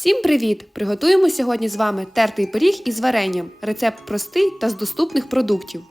Всім привіт! Приготуємо сьогодні з вами тертий пиріг із варенням. Рецепт простий та з доступних продуктів.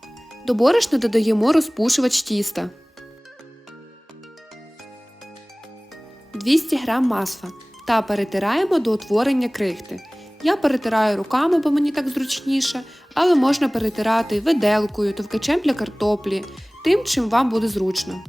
До борошна додаємо розпушувач тіста. 200 г масла та перетираємо до утворення крихти. Я перетираю руками, бо мені так зручніше, але можна перетирати виделкою, товкачем для картоплі, тим, чим вам буде зручно.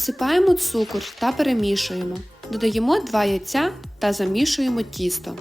Висипаємо цукор та перемішуємо. Додаємо 2 яйця та замішуємо тісто.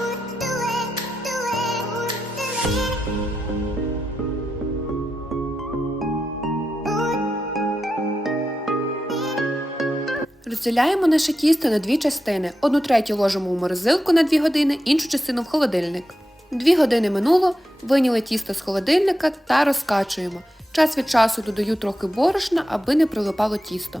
Розділяємо наше тісто на дві частини. Одну третю ложимо у морозилку на 2 години, іншу частину в холодильник. Дві години минуло, виняли тісто з холодильника та розкачуємо. Час від часу додаю трохи борошна, аби не прилипало тісто.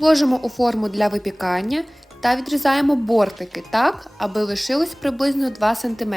Ложимо у форму для випікання та відрізаємо бортики так, аби лишилось приблизно 2 см.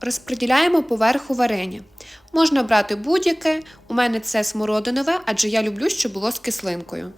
Розподіляємо поверху варення. Можна брати будь-яке, у мене це смородинове, адже я люблю, щоб було з кислинкою.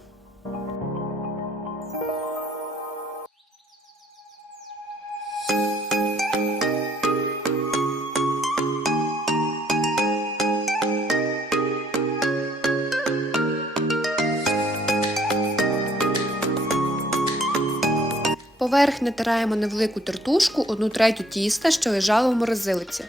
Поверх натираємо невелику тертушку, одну третю тіста, що лежало в морозилиці.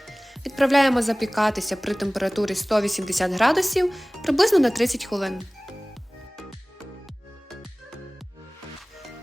Відправляємо запікатися при температурі 180 градусів приблизно на 30 хвилин.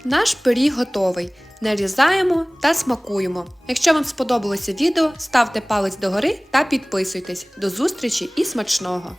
Наш пиріг готовий. Нарізаємо та смакуємо. Якщо вам сподобалося відео, ставте палець догори та підписуйтесь. До зустрічі і смачного!